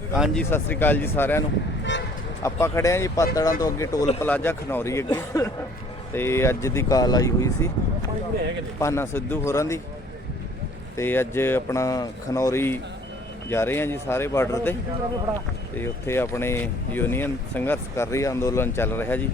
ਹਾਂਜੀ, ਸਤਿ ਸ੍ਰੀ ਅਕਾਲ ਜੀ ਸਾਰਿਆਂ ਨੂੰ। ਆਪਾਂ ਖੜੇ ਆ ਜੀ ਪਾਤੜਾਂ ਤੋਂ ਅੱਗੇ ਟੋਲ ਪਲਾਜ਼ਾ ਖਨੌਰੀ ਅੱਗੇ। ਤੇ ਅੱਜ ਦੀ ਕਾਲ ਆਈ ਹੋਈ ਸੀ ਪਾਨਾ ਸਿੱਧੂ ਹੋਰਾਂ ਦੀ। ਤੇ ਅੱਜ ਆਪਣਾ ਖਨੌਰੀ ਜਾ ਰਹੇ ਆ ਜੀ ਸਾਰੇ ਬਾਰਡਰ ਤੇ। ਤੇ ਉੱਥੇ ਆਪਣੇ ਯੂਨੀਅਨ ਸੰਘਰਸ਼ ਕਰ ਰਹੀ ਆ, ਅੰਦੋਲਨ ਚੱਲ ਰਿਹਾ ਜੀ।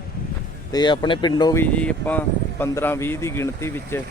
ਤੇ ਆਪਣੇ ਪਿੰਡੋਂ ਵੀ ਜੀ ਆਪਾਂ 15 20 ਦੀ ਗਿਣਤੀ ਵਿੱਚ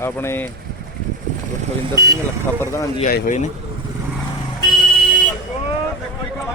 ਆਪਣੇ ਲਖਵਿੰਦਰ ਸਿੰਘ ਲੱਖਾ ਪ੍ਰਧਾਨ ਜੀ ਆਏ ਹੋਏ ਨੇ।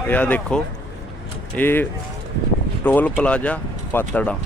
ਇਹ ਆ ਦੇਖੋ। ਇਹ ਟੋਲ ਪਲਾਜ਼ਾ ਪਾਤੜਾ।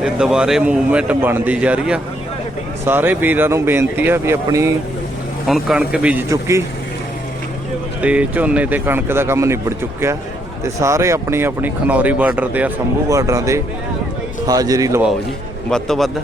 ਤੇ ਦੁਬਾਰੇ ਮੂਵਮੈਂਟ ਬਣਦੀ ਜਾ ਰਹੀ ਆ। ਸਾਰੇ ਵੀਰਾਂ ਨੂੰ ਬੇਨਤੀ ਆ ਵੀ ਆਪਣੀ ਹੁਣ ਕਣਕ ਬੀਜ ਚੁੱਕੀ। ਤੇ ਝੋਨੇ ਤੇ ਕਣਕ ਦਾ ਕੰਮ ਨਿਬੜ ਚੁੱਕਿਆ। ਤੇ ਸਾਰੇ ਆਪਣੀ ਆਪਣੀ ਖਨੌਰੀ ਬਾਰਡਰ ਤੇ ਆ, ਸੰਭੂ ਬਾਰਡਰਾਂ ਤੇ ਹਾਜ਼ਰੀ ਲਵਾਓ ਜੀ। ਵੱਧ ਤੋਂ ਵੱਧ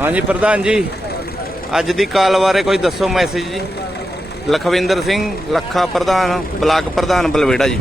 ਹਾਂਜੀ ਪ੍ਰਧਾਨ ਜੀ ਅੱਜ ਦੀ ਕਾਲ ਬਾਰੇ ਕੋਈ ਦੱਸੋ ਮੈਸੇਜ ਜੀ। ਲਖਵਿੰਦਰ ਸਿੰਘ ਲੱਖਾ ਪ੍ਰਧਾਨ ਬਲਾਕ ਪ੍ਰਧਾਨ ਬਲਵੇੜਾ ਜੀ।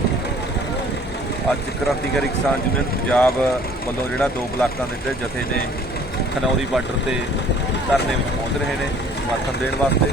ਅੱਜ ਕ੍ਰਾਂਤੀਕਾਰੀ ਕਿਸਾਨ ਯੂਨੀਅਨ ਪੰਜਾਬ ਵੱਲੋਂ ਜਿਹੜਾ ਦੋ ਬਲਾਕਾਂ ਦੇ ਜਿਹੜੇ ਜਥੇ ਨੇ ਖਨੌਰੀ ਬਾਰਡਰ ਤੇ ਧਰਨੇ ਵਿੱਚ ਪਹੁੰਚ ਰਹੇ ਨੇ ਸਮਰਥਨ ਦੇਣ ਵਾਸਤੇ।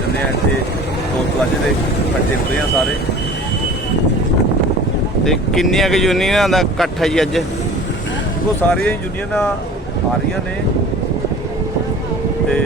ਜੰਨੇ ਇੱਥੇ ਦੋ ਪਲਾਜੇ ਦੇ ਇਕੱਠੇ ਹੋ ਰਹੇ ਆ ਸਾਰੇ। ਤੇ ਕਿੰਨੀਆਂ ਕੁ ਯੂਨੀਅਨਾਂ ਦਾ ਇਕੱਠ ਹੈ ਜੀ ਅੱਜ? ਉਹ ਸਾਰੀਆਂ ਯੂਨੀਅਨਾਂ ਆ ਰਹੀਆਂ ਨੇ। ਤੇ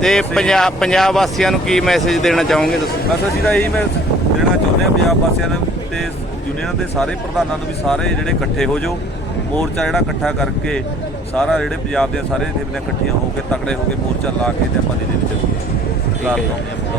ਤੇ ਪੰਜਾਬ ਪੰਜਾਬ ਵਾਸੀਆਂ ਨੂੰ ਕੀ ਮੈਸੇਜ ਦੇਣਾ ਚਾਹੋਗੇ ਤੁਸੀਂ? ਬਸ ਅਸੀਂ ਤਾਂ ਇਹੀ ਮੈਂ ਦੇਣਾ ਚਾਹੁੰਦੇ ਆ ਪੰਜਾਬ ਵਾਸੀਆਂ ਨੂੰ ਤੇ ਯੂਨੀਅਨ ਦੇ ਸਾਰੇ ਪ੍ਰਧਾਨਾਂ ਨੂੰ ਵੀ ਸਾਰੇ ਜਿਹੜੇ ਇਕੱਠੇ ਹੋ ਜਾਓ। ਮੋਰਚਾ ਜਿਹੜਾ ਇਕੱਠਾ ਕਰਕੇ ਸਾਰਾ ਜਿਹੜੇ ਪੰਜਾਬ ਦੇ ਸਾਰੇ ਜਥੇਬੰਦੀਆਂ ਇਕੱਠੀਆਂ ਹੋ ਕੇ ਤਕੜੇ ਹੋ ਕੇ ਮੋਰਚਾ ਲਾ ਕੇ ਤੇ ਆਪਾਂ ਜਿਹਦੇ ਵਿੱਚ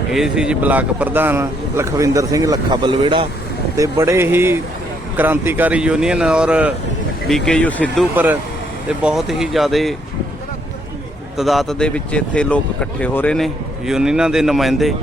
ਇਹ ਸੀ ਜੀ ਬਲਾਕ ਪ੍ਰਧਾਨ ਲਖਵਿੰਦਰ ਸਿੰਘ ਲੱਖਾ ਬਲਵੇੜਾ ਤੇ ਬੜੇ ਹੀ ਕ੍ਰਾਂਤੀਕਾਰੀ ਯੂਨੀਅਨ ਔਰ ਬੀਕੇਯੂ ਸਿੱਧੂਪੁਰ ਤੇ ਬਹੁਤ ਹੀ ਜ਼ਿਆਦਾ ਤਦਾਦ ਦੇ ਵਿੱਚ ਇੱਥੇ ਲੋਕ ਇਕੱਠੇ ਹੋ ਰਹੇ ਨੇ, ਯੂਨੀਅਨਾਂ ਦੇ ਨੁਮਾਇੰਦੇ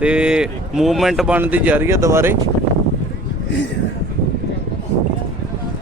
ਤੇ ਮੂਵਮੈਂਟ ਬਣਦੀ ਜਾ ਰਹੀ ਹੈ ਦੁਬਾਰੇ।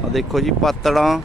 ਆ ਦੇਖੋ ਜੀ, ਪਾਤੜਾਂ,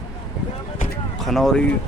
ਖਨੌਰੀ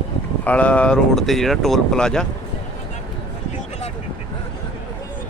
ਵਾਲਾ ਰੋਡ ਤੇ ਜਿਹੜਾ ਟੋਲ ਪਲਾਜ਼ਾ।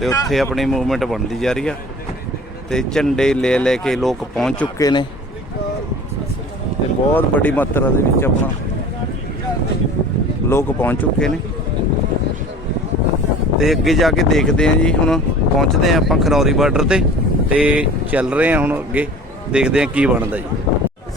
ਤੇ ਉੱਥੇ ਆਪਣੀ ਮੂਵਮੈਂਟ ਬਣਦੀ ਜਾ ਰਹੀ ਆ। ਤੇ ਝੰਡੇ ਲੈ ਲੈ ਕੇ ਲੋਕ ਪਹੁੰਚ ਚੁੱਕੇ ਨੇ। ਤੇ ਬਹੁਤ ਵੱਡੀ ਮਾਤਰਾ ਦੇ ਵਿੱਚ ਆਪਣਾ ਲੋਕ ਪਹੁੰਚ ਚੁੱਕੇ ਨੇ। ਤੇ ਅੱਗੇ ਜਾ ਕੇ ਦੇਖਦੇ ਆਂ ਜੀ, ਹੁਣ ਪਹੁੰਚਦੇ ਆਂ ਆਪਾਂ ਖਨੌਰੀ ਬਾਰਡਰ ਤੇ ਤੇ ਚੱਲ ਰਹੇ ਆਂ ਹੁਣ ਅੱਗੇ। ਦੇਖਦੇ ਆਂ ਕੀ ਬਣਦਾ ਜੀ।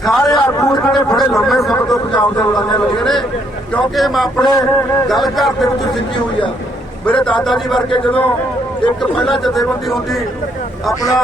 ਸਾਰੇ ਆਗੂ ਨੇ ਬੜੇ ਲੰਮੇ ਸਮੇਂ ਤੋਂ ਪੰਜਾਬ ਦੇ ਬੁਲਾਣੇ ਲੱਗੇ ਨੇ, ਕਿਉਂਕਿ ਮੈਂ ਆਪਣੇ ਗੱਲ ਘਰ ਦੇ ਵਿੱਚ ਸਿੱਖੀ ਹੋਈ ਆ। ਮੇਰੇ ਦਾਦਾ ਜੀ ਵਰਗੇ ਜਦੋਂ ਇੱਕ ਪਹਿਲਾ ਜਥੇਬੰਦੀ ਹੁੰਦੀ, ਆਪਣਾ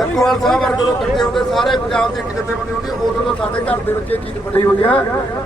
ਲੱਖੋਵਾਲ ਸਾਹਿਬ ਵਰਗੇ ਜਦੋਂ ਇਕੱਠੇ ਹੁੰਦੇ, ਸਾਰੇ ਪੰਜਾਬ ਦੇ ਇੱਕ ਜਥੇਬੰਦੀ ਹੁੰਦੀ ਉਦੋਂ ਤੋਂ ਸਾਡੇ ਘਰ ਦੇ ਵਿੱਚ ਇਹ ਚੀਜ਼ ਬਣੀ ਹੋਈ ਆ।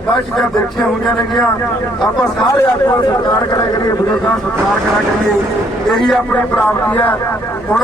ਮੈਂ ਚੀਜ਼ਾਂ ਦੇਖੀਆਂ ਹੋਈਆਂ ਨੇਗੀਆਂ, ਆਪਾਂ ਸਾਰੇ ਆਪਾਂ ਸਰਕਾਰ ਕਰਿਆ ਕਰੀਏ, ਬਜ਼ੁਰਗਾਂ ਨੂੰ ਕਰਿਆ ਕਰੀਏ, ਇਹੀ ਆਪਣੀ ਪ੍ਰਾਪਤੀ ਹੈ ਹੁਣ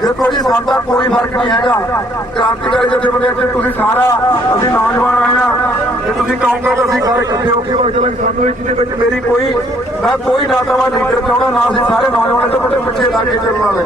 ਦੇਖੋ ਜੀ, ਸਾਡਾ ਕੋਈ ਫ਼ਰਕ ਨਹੀਂ ਹੈਗਾ। ਕ੍ਰਾਂਤੀਕਾਰੀ ਜਥੇਬੰਦੀਆਂ ਚ ਤੁਸੀਂ ਸਾਰਾ, ਅਸੀਂ ਨੌਜਵਾਨ ਆਏ ਆ ਜੇ ਤੁਸੀਂ ਕਹੋਗੇ ਤਾਂ ਅਸੀਂ ਸਾਰੇ ਇਕੱਠੇ ਹੋ ਕੇ ਵਗ ਚੱਲਾਂਗੇ ਸਾਨੂੰ ਇਸ ਦੇ ਵਿੱਚ ਮੇਰੀ ਕੋਈ, ਮੈਂ ਕੋਈ ਨਾ ਤਾਂ ਲੀਡਰ ਚਾਹੁੰਦਾ, ਨਾ ਅਸੀਂ ਸਾਰੇ ਨੌਜਵਾਨ ਤੋਂ ਬੜੇ ਪਿੱਛੇ ਲਾ ਕੇ ਚੱਲਣ ਵਾਲੇ।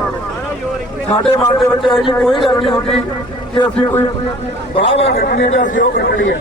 ਸਾਡੇ ਮਨ ਦੇ ਵਿੱਚ ਇਹ ਜੀ ਕੋਈ ਗੱਲ ਨਹੀਂ ਹੁੰਦੀ ਕਿ ਅਸੀਂ ਕੋਈ ਬਾਹਰ ਕੱਟਣੀ ਹੈ ਜਾਂ ਅਸੀਂ ਉਹ ਕੱਟਣੀ ਹੈ।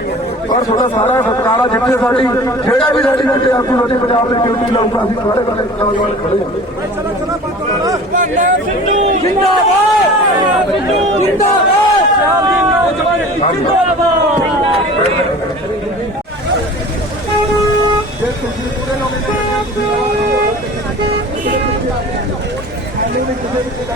ਪਰ ਤੁਹਾਡਾ ਸਾਰਾ ਸਤਿਕਾਰ ਜਿੱਥੇ ਸਾਡੀ, ਜਿਹੜਾ ਵੀ ਸਾਡੀ ਕਿਤੇ ਆਗੂ ਸਾਡੀ ਪੰਜਾਬ ਦੇ ਡਿਊਟੀ ਲਾਊਗਾ? ਅਸੀਂ ਸਾਰੇ ਵਾਲੇ ਨੌਜਵਾਨ ਖੜੇ ਹਾਂ।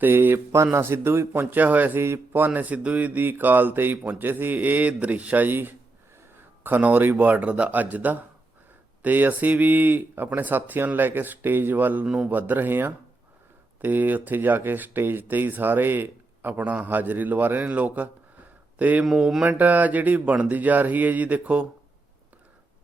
ਤੇ ਭਾਨਾ ਸਿੱਧੂ ਵੀ ਪਹੁੰਚਿਆ ਹੋਇਆ ਸੀ। ਭਾਨੇ ਸਿੱਧੂ ਜੀ ਦੀ ਕਾਲ ਤੇ ਹੀ ਪਹੁੰਚੇ ਸੀ। ਇਹ ਦ੍ਰਿਸ਼ ਆ ਜੀ, ਖਨੌਰੀ ਬਾਰਡਰ ਦਾ ਅੱਜ ਦਾ ਤੇ ਅਸੀਂ ਵੀ ਆਪਣੇ ਸਾਥੀਆਂ ਨੂੰ ਲੈ ਕੇ ਸਟੇਜ ਵੱਲ ਨੂੰ ਵੱਧ ਰਹੇ ਹਾਂ ਤੇ ਉੱਥੇ ਜਾ ਕੇ ਸਟੇਜ ਤੇ ਹੀ ਸਾਰੇ ਆਪਣਾ ਹਾਜ਼ਰੀ ਲਵਾ ਰਹੇ ਨੇ ਲੋਕ। ਤੇ ਮੂਵਮੈਂਟ ਜਿਹੜੀ ਬਣਦੀ ਜਾ ਰਹੀ ਹੈ ਜੀ ਦੇਖੋ,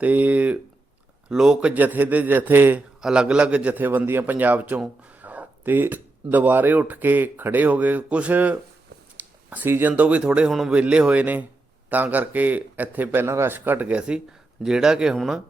ਤੇ ਲੋਕ ਜਥੇ ਦੇ ਜਥੇ, ਅਲੱਗ-ਅਲੱਗ ਜਥੇਬੰਦੀਆਂ ਪੰਜਾਬ ਚੋਂ ਤੇ ਦੁਬਾਰੇ ਉੱਠ ਕੇ ਖੜੇ ਹੋ ਗਏ। ਕੁਝ ਸੀਜ਼ਨ ਤੋਂ ਵੀ ਥੋੜੇ ਹੁਣ ਵਿਹਲੇ ਹੋਏ ਨੇ, ਤਾਂ ਕਰਕੇ ਇੱਥੇ ਪਹਿਲਾਂ ਰਸ਼ ਘਟ ਗਿਆ ਸੀ, ਜਿਹੜਾ ਕਿ ਹੁਣ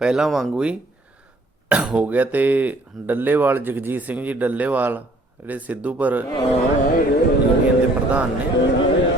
ਪਹਿਲਾਂ ਵਾਂਗੂ ਹੀ ਹੋ ਗਿਆ ਤੇ ਡੱਲੇਵਾਲ, ਜਗਜੀਤ ਸਿੰਘ ਜੀ ਡੱਲੇਵਾਲ, ਜਿਹੜੇ ਸਿੱਧੂਪੁਰ ਯੂਨੀਅਨ ਦੇ ਪ੍ਰਧਾਨ ਨੇ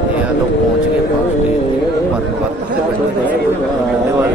ਤੇ ਆ ਲੋਕ ਪਹੁੰਚ ਗਏ ਪਾਸ ਸਟੇਜ ਮਰਨ ਵਰਤ ਤੇ ਬੈਠੇ ਨੇ ਡੱਲੇਵਾਲ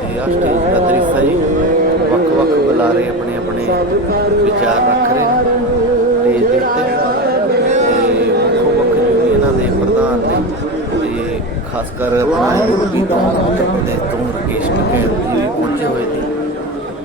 ਤੇ ਆ ਸਟੇਜ ਦਾ ਦ੍ਰਿਸ਼ ਹੈ ਵੱਖ ਵੱਖ ਬੁਲਾਰੇ ਆਪਣੇ ਆਪਣੇ ਵਿਚਾਰ ਰੱਖ ਰਹੇ ਨੇ ਸਟੇਜ ਦੇ ਉੱਤੇ। ਵੱਖੋ ਵੱਖ ਯੂਨੀਅਨਾਂ ਦੇ ਪ੍ਰਧਾਨ ਨੇ, ਤੇ ਖਾਸ ਕਰ ਆਪਣਾ ਯੂਪੀ ਤੋਂ ਉੱਤਰ ਪ੍ਰਦੇਸ਼ ਤੋਂ ਰਕੇਸ਼ ਕਕੇਲ ਜੀ ਵੀ ਪਹੁੰਚੇ ਹੋਏ ਸੀ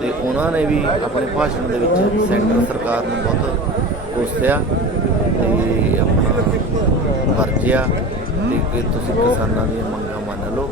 ਤੇ ਉਹਨਾਂ ਨੇ ਵੀ ਆਪਣੇ ਭਾਸ਼ਣ ਦੇ ਵਿੱਚ ਸੈਂਟਰ ਸਰਕਾਰ ਨੂੰ ਬਹੁਤ ਕੋਸਿਆ ਤੇ ਆਪਣਾ ਵਰਜਿਆ ਤੇ ਕਿ ਤੁਸੀਂ ਕਿਸਾਨਾਂ ਦੀਆਂ ਮੰਗਾਂ ਮੰਨ ਲਓ।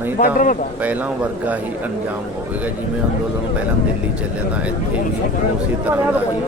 ਨਹੀਂ ਤਾਂ ਪਹਿਲਾਂ ਵਰਗਾ ਹੀ ਅੰਜਾਮ ਹੋਵੇਗਾ, ਜਿਵੇਂ ਅੰਦੋਲਨ ਪਹਿਲਾਂ ਦਿੱਲੀ ਚੱਲਿਆ ਤਾਂ ਇੱਥੇ ਵੀ ਉਸੇ ਤਰ੍ਹਾਂ ਦਾ ਹੀ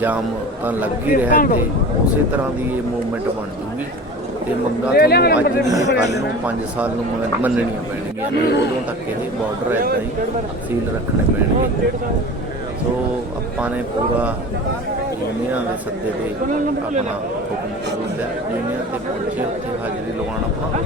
ਜਾਮ ਤਾਂ ਲੱਗ ਹੀ ਰਿਹਾ ਤੇ ਉਸੇ ਤਰ੍ਹਾਂ ਦੀ ਇਹ ਮੂਵਮੈਂਟ ਬਣ ਜੂਗੀ। ਤੇ ਮੰਗਾਂ ਤੁਹਾਨੂੰ ਅੱਜ ਨਹੀਂ ਕੱਲ ਨੂੰ 5 ਸਾਲ ਨੂੰ ਮੰਨ- ਮੰਨਣੀਆਂ ਪੈਣਗੀਆਂ ਉਦੋਂ ਤੱਕ ਇਹ ਬਾਰਡਰ ਇਦਾਂ ਹੀ ਸੀਲ ਰੱਖਣੇ ਪੈਣਗੇ। ਸੋ ਆਪਾਂ ਨੇ ਪੂਰਾ ਯੂਨੀਅਨ ਦੇ ਸੱਦੇ ਤੇ ਆਪਣਾ ਹੁਕਮ ਕਰੂਦਾ ਯੂਨੀਅਨ ਤੇ ਪਹੁੰਚੇ ਉੱਥੇ ਹਾਜ਼ਰੀ ਲਵਾਉਣ ਆਪਣਾ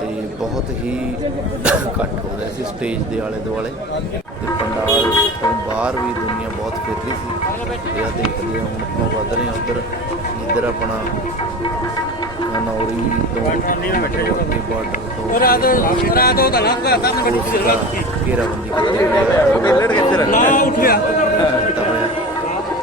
ਤੇ ਬਹੁਤ ਹੀ ਇਕੱਠ ਹੋ ਰਿਹਾ ਸੀ ਸਟੇਜ ਦੇ ਆਲੇ ਦੁਆਲੇ। ਤੇ ਪੰਡਾਲ ਤੋਂ ਬਾਹਰ ਵੀ ਦੁਨੀਆ ਬਹੁਤ ਫਿਰ ਰਹੀ ਸੀ। ਆ ਦੇਖਦੇ ਹਾਂ ਹੁਣ ਆਪਾਂ ਵੱਧ ਰਹੇ ਹਾਂ ਉਧਰ ਜਿੱਧਰ ਆਪਣਾ ਨੌਰੀ ਤੋਂ ਮਤਲਬ ਬਾਰਡਰ ਤੋਂ ਰਾਤ ਰਾਤ ਉਹਦਾ ਨਾ ਕਰਤਾ ਮੈਨੂੰ ਪੁਲਿਸ ਦਾ ਘੇਰਾਬੰਦੀ ਕੀਤੀ ਹੋਈ ਹੈ ਨਾ ਉੱਠਿਆ ਕੀਤਾ ਹੋਇਆ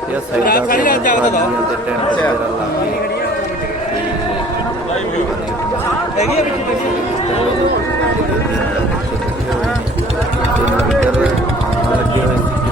ਇਹ ਸਾਈਡਾਂ ਤੇ ਟਰਾਲੀਆਂ ਤੇ ਟੈਂਟ ਵਗੈਰਾ ਲਾ ਕੇ ਹੈਗੀ ਆ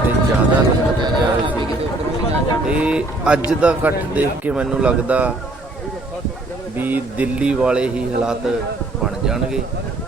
ਵਿੱਚ ਜ਼ਿਆਦਾ ਲੰਗਰ ਲੱਗੇ ਹੋਏ ਸੀਗੇ ਤੇ ਅੱਜ ਦਾ ਇਕੱਠ ਦੇਖ ਕੇ ਮੈਨੂੰ ਲੱਗਦਾ ਵੀ ਦਿੱਲੀ ਵਾਲੇ ਹੀ ਹਾਲਾਤ ਬਣ ਜਾਣਗੇ।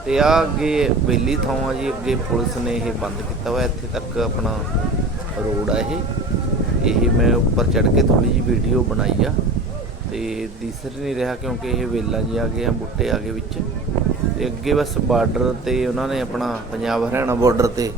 ਤੇ ਆ ਅੱਗੇ ਬੇਲੀ ਥਾਵਾਂ ਜੀ, ਅੱਗੇ ਪੁਲਿਸ ਨੇ ਇਹ ਬੰਦ ਕੀਤਾ ਹੋਇਆ। ਇੱਥੇ ਤੱਕ ਆਪਣਾ ਰੋਡ ਆ ਇਹ। ਇਹ ਮੈਂ ਉੱਪਰ ਚੜ ਕੇ ਥੋੜੀ ਜੀ ਵੀਡੀਓ ਬਣਾਈ ਆ। ਤੇ ਦਿਸ ਨਹੀਂ ਰਿਹਾ ਕਿਉਂਕਿ ਇਹ ਵੇਲਾ ਜੀ ਆ ਗਏ ਆ, ਬੁੱਟੇ ਆ ਗਏ ਵਿੱਚ। ਤੇ ਅੱਗੇ ਬਸ ਬਾਰਡਰ ਤੇ ਉਹਨਾਂ ਨੇ ਆਪਣਾ, ਪੰਜਾਬ ਹਰਿਆਣਾ ਬਾਰਡਰ ਤੇ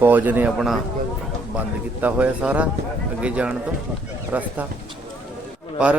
ਫੌਜ ਨੇ ਆਪਣਾ ਬੰਦ ਕੀਤਾ ਹੋਇਆ ਸਾਰਾ, ਅੱਗੇ ਜਾਣ ਤੋਂ ਰਸਤਾ। ਪਰ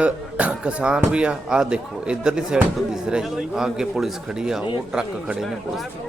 ਕਿਸਾਨ ਵੀ ਆ ਆ ਦੇਖੋ, ਇਧਰਲੀ ਸਾਈਡ ਤੋਂ ਦਿਸ ਰਿਹਾ ਜੀ। ਆਹ ਅੱਗੇ ਪੁਲਿਸ ਖੜੀ ਆ, ਉਹ ਟਰੱਕ ਖੜੇ ਨੇ ਪੁਲਿਸ ਦੇ।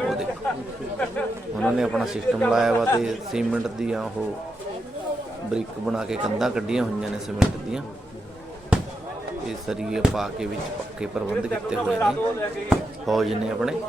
ਉਹ ਦੇਖੋ, ਉਹਨਾਂ ਨੇ ਆਪਣਾ ਸਿਸਟਮ ਲਾਇਆ ਵਾ ਤੇ ਸੀਮੈਂਟ ਦੀਆਂ ਉਹ ਬ੍ਰਿਕ ਬਣਾ ਕੇ ਕੰਧਾਂ ਕੱਢੀਆਂ ਹੋਈਆਂ ਨੇ ਸੀਮੈਂਟ ਦੀਆਂ। ਇਹ ਸਰੀਏ ਪਾ ਕੇ ਵਿੱਚ ਪੱਕੇ ਪ੍ਰਬੰਧ ਕੀਤੇ ਹੋਏ ਨੇ। ਫੌਜ ਨੇ ਆਪਣੇ।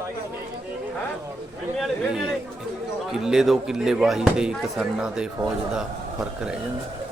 ਕਿੱਲੇ ਦੋ ਕਿੱਲੇ ਵਾਹੀ ਤੇ ਕਿਸਾਨਾਂ ਤੇ ਫੌਜ ਦਾ ਫ਼ਰਕ ਰਹਿ ਜਾਂਦਾ।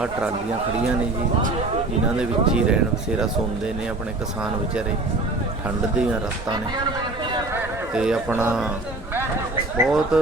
ਆ ਟਰਾਲੀਆਂ ਖੜੀਆਂ ਨੇ ਜੀ, ਇਹਨਾਂ ਦੇ ਵਿੱਚ ਹੀ ਰਹਿਣ ਬਸੇਰਾ ਸੌਂਦੇ ਨੇ ਆਪਣੇ ਕਿਸਾਨ ਵਿਚਾਰੇ, ਠੰਡ ਦੀਆਂ ਰਾਤਾਂ ਨੇ। ਤੇ ਆਪਣਾ ਬਹੁਤ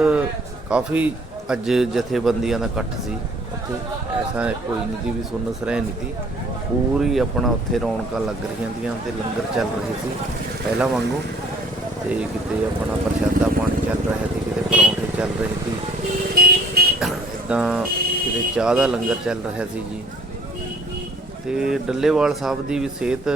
ਕਾਫੀ ਅੱਜ ਜਥੇਬੰਦੀਆਂ ਦਾ ਇਕੱਠ ਸੀ ਉੱਥੇ, ਐਸਾ ਕੋਈ ਨਹੀਂ ਸੀ ਵੀ ਸੁੰਨ ਸਰਹਿ ਨਹੀਂ ਸੀ। ਪੂਰੀ ਆਪਣਾ ਉੱਥੇ ਰੌਣਕਾਂ ਲੱਗ ਰਹੀਆਂ ਦੀਆਂ ਤੇ ਲੰਗਰ ਚੱਲ ਰਹੇ ਸੀ, ਪਹਿਲਾਂ ਵਾਂਗੂ। ਤੇ ਕਿਤੇ ਆਪਣਾ ਪ੍ਰਸ਼ਾਦਾ ਪਾਣੀ ਚੱਲ ਰਿਹਾ ਸੀ, ਕਿਤੇ ਪਰੌਂਠੇ ਚੱਲ ਰਹੇ ਸੀ। ਇਦਾਂ ਕਿਤੇ ਚਾਹ ਦਾ ਲੰਗਰ ਚੱਲ ਰਿਹਾ ਸੀ ਜੀ। ਤੇ ਡੱਲੇਵਾਲ ਸਾਹਿਬ ਦੀ ਵੀ ਸਿਹਤ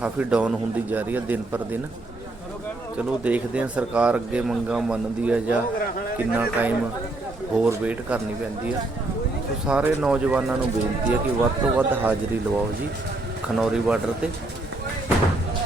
ਕਾਫੀ ਡਾਊਨ ਹੁੰਦੀ ਜਾ ਰਹੀ ਹੈ ਦਿਨ ਪਰ ਦਿਨ। ਚਲੋ ਦੇਖਦੇ ਹਾਂ ਸਰਕਾਰ ਅੱਗੇ ਮੰਗਾਂ ਮੰਨਦੀ ਹੈ ਜਾਂ ਕਿੰਨਾ ਟਾਈਮ ਹੋਰ ਵੇਟ ਕਰਨੀ ਪੈਂਦੀ ਹੈ। ਸੋ ਸਾਰੇ ਨੌਜਵਾਨਾਂ ਨੂੰ ਬੇਨਤੀ ਹੈ ਕਿ ਵੱਧ ਤੋਂ ਵੱਧ ਹਾਜ਼ਰੀ ਲਵਾਓ ਜੀ ਖਨੌਰੀ ਬਾਰਡਰ ਤੇ।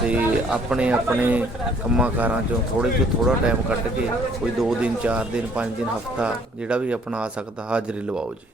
ਤੇ ਆਪਣੇ ਆਪਣੇ ਕੰਮਾਂ ਕਾਰਾਂ ਚੋਂ ਥੋੜੇ ਜਿਹਾ ਥੋੜਾ ਟਾਈਮ ਕੱਢ ਕੇ ਕੋਈ 2 ਦਿਨ 4 ਦਿਨ 5 ਦਿਨ, ਹਫਤਾ ਜਿਹੜਾ ਵੀ ਆਪਣਾ ਆ ਸਕਦਾ, ਹਾਜ਼ਰੀ ਲਵਾਓ ਜੀ।